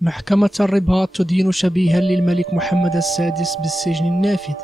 محكمة الرباط تدين شبيها للملك محمد السادس بالسجن النافذ.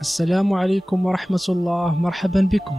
السلام عليكم ورحمة الله. مرحبا بكم.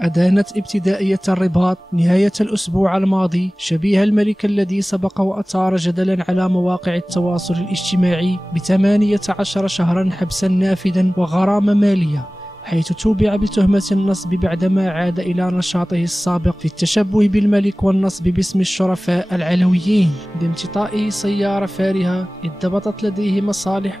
أدانت ابتدائية الرباط نهاية الأسبوع الماضي شبيه الملك الذي سبق وأثار جدلا على مواقع التواصل الاجتماعي بثمانية عشر شهرا حبسا نافذا وغرامة مالية. حيث توبع بتهمة النصب بعدما عاد إلى نشاطه السابق في التشبه بالملك والنصب باسم الشرفاء العلويين. بامتطائه سيارة فارهة ضبطت لديه مصالح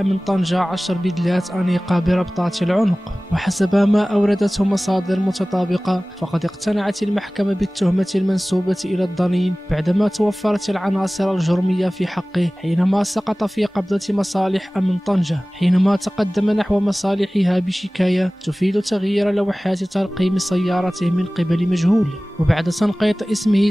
أمن طنجة عشر بدلات أنيقة بربطات العنق. وحسب ما أوردته مصادر متطابقة فقد اقتنعت المحكمة بالتهمة المنسوبة إلى الضنين بعدما توفرت العناصر الجرمية في حقه حينما سقط في قبضة مصالح أمن طنجة. حينما تقدم نحو مصالحها بشكاية تفيد تغيير لوحات ترقيم سيارته من قبل مجهول. وبعد تنقيط اسمه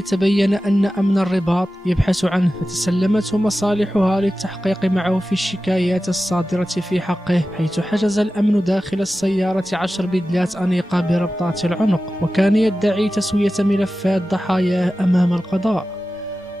تبين أن أمن الرباط يبحث عنه فتسلمته مصالحها للتحقيق معه في الشكايات الصادرة في حقه حيث حجز الأمن داخل السيارة عشر بدلات أنيقة بربطات العنق وكان يدعي تسوية ملفات ضحاياه أمام القضاء.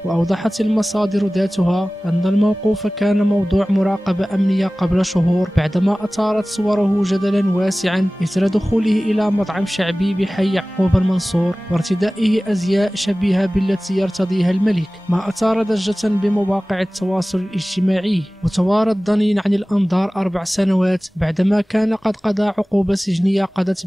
وأوضحت المصادر ذاتها أن الموقوف كان موضوع مراقبة أمنية قبل شهور بعدما أثارت صوره جدلا واسعا إثر دخوله إلى مطعم شعبي بحي يعقوب المنصور وارتدائه أزياء شبيهة بالتي يرتضيها الملك ما أثار ضجة بمواقع التواصل الاجتماعي. وتوارى الضنين عن الأنظار أربع سنوات بعدما كان قد قضى عقوبة سجنية قضت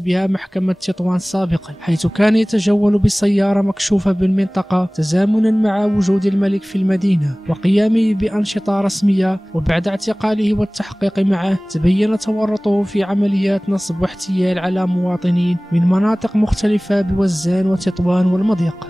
بها محكمة تطوان سابقا حيث كان يتجول بسيارة مكشوفة بالمنطقة تزامنا مع وجود الملك في المدينة وقيامه بأنشطة رسمية وبعد اعتقاله والتحقيق معه تبين تورطه في عمليات نصب واحتيال على مواطنين من مناطق مختلفة بوزان وتطوان والمضيق.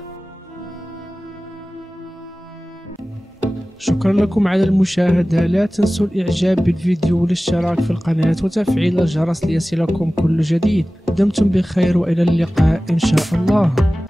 شكرا لكم على المشاهدة. لا تنسوا الإعجاب بالفيديو والاشتراك في القناة وتفعيل الجرس ليصلكم كل جديد. دمتم بخير وإلى اللقاء إن شاء الله.